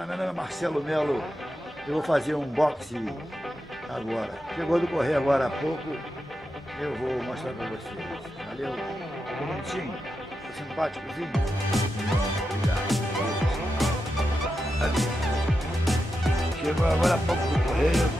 Meu nome é Marcelo Melo. Eu vou fazer um boxe agora. Chegou do correr agora há pouco. Eu vou mostrar para vocês. Valeu. Bonitinho? Simpáticozinho? Obrigado. Chegou agora há pouco do correio.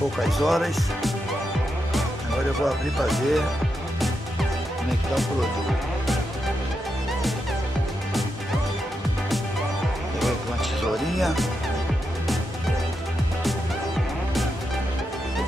Poucas horas. Agora eu vou abrir para ver como é que tá o produto. Tesourinha.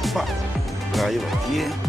Opa, caiu aqui.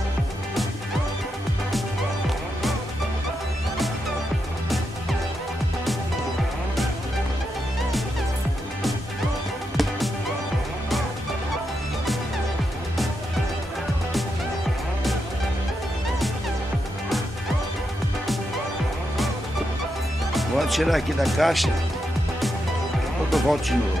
Tirar aqui da caixa. Depois eu volto de novo.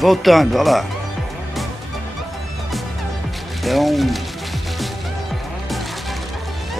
Voltando, olha lá. É um...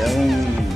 É um...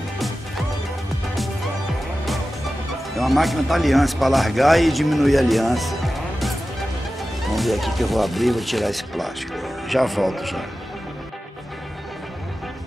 É uma máquina para aliança, para largar e diminuir a aliança. Vamos ver aqui que eu vou abrir vou tirar esse plástico. Já volto já.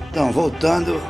Então, voltando,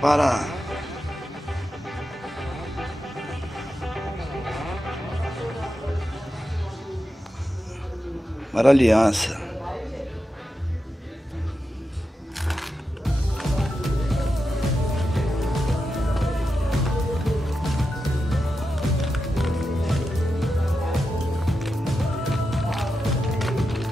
para para aliança.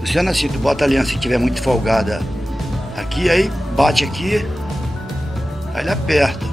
Funciona assim, tu bota a aliança se tiver muito folgada aqui, aí bate aqui, aí ele aperta.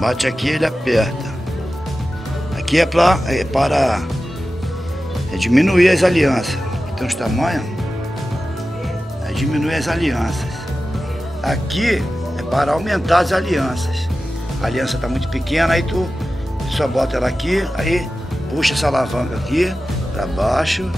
Bate aqui, ele aperta. Aqui é, pra, é para é diminuir as alianças. Aqui tem os tamanhos. É diminuir as alianças. Aqui é para aumentar as alianças. A aliança está muito pequena, aí tu só bota ela aqui, aí puxa essa alavanca aqui para baixo.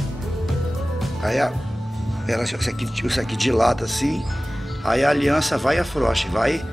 Aí a, ela, isso, aqui, isso aqui dilata assim. Aí a aliança vai afrouxa, vai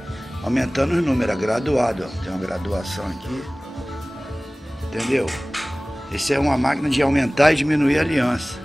aumentando os números, é graduado. Ó. Tem uma graduação aqui. Entendeu? Esse é uma máquina de aumentar e diminuir a aliança.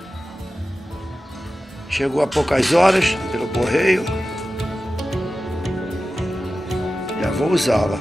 Chegou há poucas horas pelo correio. Já vou usá-la.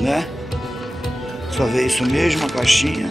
Né? Só ver isso mesmo, a caixinha.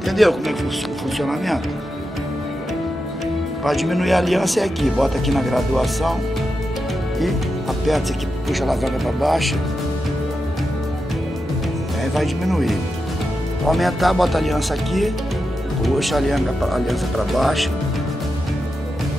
Entendeu como é que o funcionamento? Para diminuir a aliança é aqui, bota aqui na graduação e aperta isso aqui, puxa a alavanca para baixo. Aí vai diminuir. Para aumentar, bota a aliança aqui, puxa a aliança para baixo.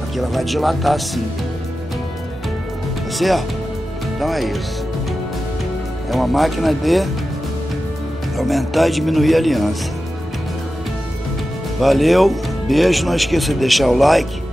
Aqui ela vai dilatar assim. Tá certo? Então é isso. É uma máquina de aumentar e diminuir a aliança. Valeu, beijo, não esqueça de deixar o like.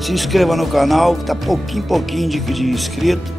Se inscreva no canal, que tá pouquinho, pouquinho de, de inscrito.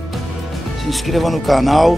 Se inscreva no canal.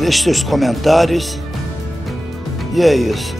Deixe seus comentários. E é isso.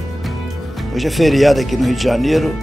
Hoje é feriado aqui no Rio de Janeiro.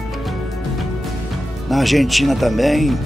Na Argentina também.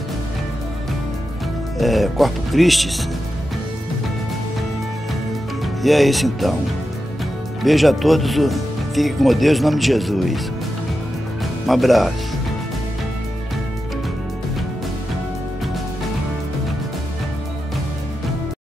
É, Corpo Christi. E é isso então. Beijo a todos, fique com Deus em nome de Jesus. Um abraço.